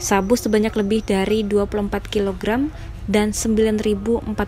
sabu sebanyak lebih dari 24 kg, dan 9.044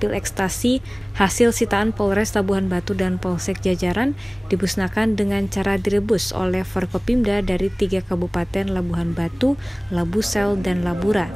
pil ekstasi hasil sitaan Polres Labuhan Batu dan Polsek Jajaran dibusnakan dengan cara direbus oleh Forkopimda dari tiga kabupaten Labuhan Batu, Labusel, dan Labura.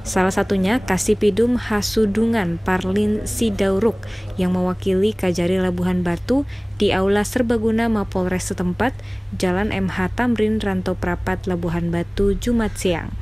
Salah satunya Kasipidum Hasudungan Parlin Sidauruk yang mewakili Kajari Labuhan Batu di Aula Serbaguna Mapolres setempat, Jalan MH Tamrin Rantau Prapat Labuhan Batu, Jumat siang.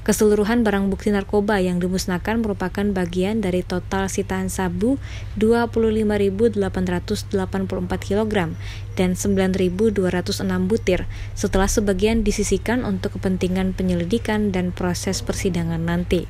Keseluruhan barang bukti narkoba yang dimusnahkan merupakan bagian dari total sitaan sabu 25.884 kg dan 9.206 butir setelah sebagian disisikan untuk kepentingan penyelidikan dan proses persidangan nanti.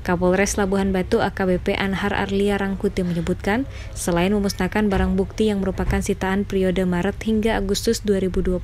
Kapolres Labuhan Batu AKBP Anhar Arlia Rangkuti menyebutkan, selain memusnahkan barang bukti yang merupakan sitaan periode Maret hingga Agustus 2022,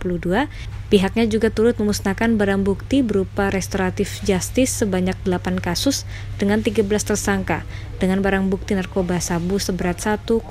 pihaknya juga turut memusnahkan barang bukti berupa restoratif justice sebanyak 8 kasus dengan 13 tersangka, dengan barang bukti narkoba sabu seberat 1,41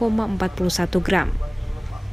gram.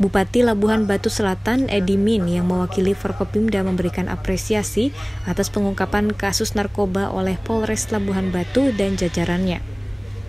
Bupati Labuhan Batu Selatan Edi Min yang mewakili Forkopimda memberikan apresiasi atas pengungkapan kasus narkoba oleh Polres Labuhan Batu dan jajarannya.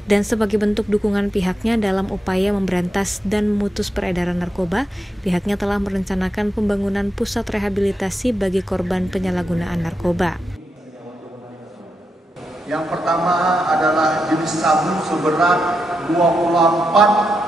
Dan sebagai bentuk dukungan pihaknya dalam upaya memberantas dan memutus peredaran narkoba, pihaknya telah merencanakan pembangunan pusat rehabilitasi bagi korban penyalahgunaan narkoba. Yang pertama adalah jenis sabu seberat 24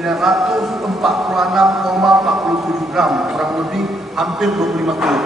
946,47 gram, kurang lebih hampir 25 kilo.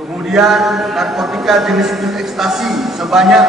Kemudian narkotika jenis ekstasi sebanyak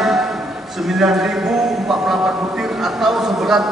9.044 butir atau seberat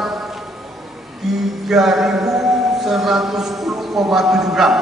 3.110,7 gram.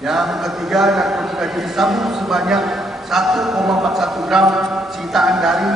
Yang ketiga narkotika jenis sabu sebanyak 1,41 gram sitaan dari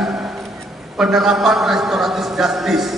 penerapan restoratif justice.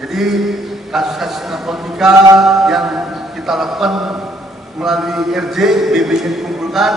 Jadi kasus-kasus narkotika yang kita lakukan melalui RJ, BB-nya dikumpulkan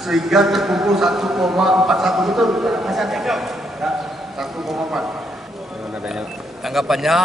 sehingga terkumpul 1,41 betul? 1,4. Tanggapannya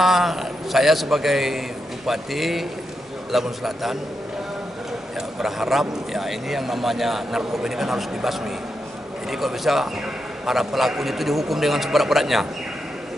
saya sebagai Bupati Labuan Selatan ya berharap ya ini yang namanya narkoba ini kan harus dibasmi. Jadi kalau bisa para pelakunya itu dihukum dengan seberat-beratnya.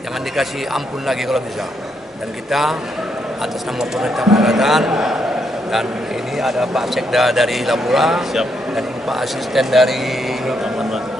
Jangan dikasih ampun lagi kalau bisa dan kita atas nama pemerintah Selatan dan ini ada Pak Sekda dari Labura Siap. dan ini Pak Asisten dari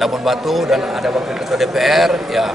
Labuan Batu dan ada Wakil Ketua DPR ya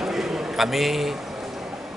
kami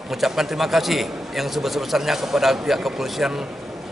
mengucapkan terima kasih yang sebesar-besarnya kepada pihak kepolisian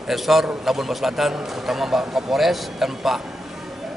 Resor Labuan Batu Selatan terutama Pak Kapolres dan Pak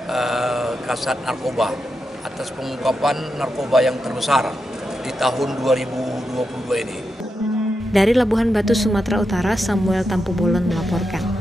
uh, Kasat Narkoba atas pengungkapan narkoba yang terbesar di tahun 2022 ini. Dari Labuhan Batu, Sumatera Utara, Samuel Tampu Bolon melaporkan.